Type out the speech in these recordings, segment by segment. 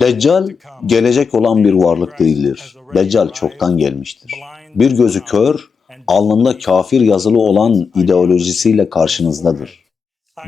Deccal gelecek olan bir varlık değildir. Deccal çoktan gelmiştir. Bir gözü kör, alnında kafir yazılı olan ideolojisiyle karşınızdadır.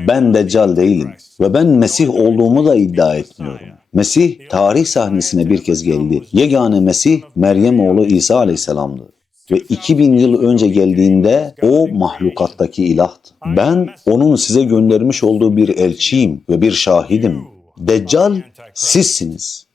Ben Deccal değilim ve ben Mesih olduğumu da iddia etmiyorum. Mesih tarih sahnesine bir kez geldi. Yegane Mesih Meryem oğlu İsa aleyhisselamdı. Ve 2000 yıl önce geldiğinde o mahlukattaki ilahtı. Ben onun size göndermiş olduğu bir elçiyim ve bir şahidim. Deccal sizsiniz.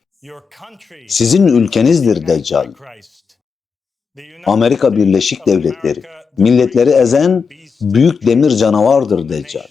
Sizin ülkenizdir Deccal. Amerika Birleşik Devletleri. Milletleri ezen büyük demir canavardır Deccal.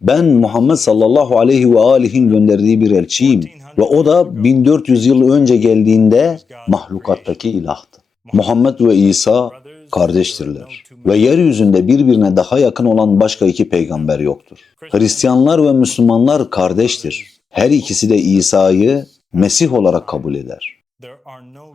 Ben Muhammed sallallahu aleyhi ve alihin gönderdiği bir elçiyim ve o da 1400 yıl önce geldiğinde mahlukattaki ilahtı. Muhammed ve İsa kardeştirler ve yeryüzünde birbirine daha yakın olan başka iki peygamber yoktur. Hristiyanlar ve Müslümanlar kardeştir. Her ikisi de İsa'yı Mesih olarak kabul eder.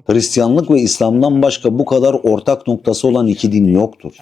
Hristiyanlık ve İslam'dan başka bu kadar ortak noktası olan iki din yoktur.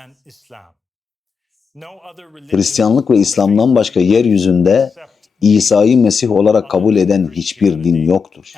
Hristiyanlık ve İslam'dan başka yeryüzünde İsa'yı Mesih olarak kabul eden hiçbir din yoktur.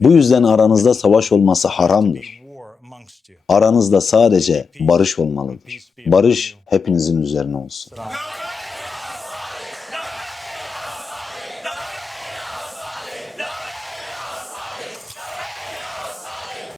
Bu yüzden aranızda savaş olması haramdır. Aranızda sadece barış olmalıdır. Barış hepinizin üzerine olsun.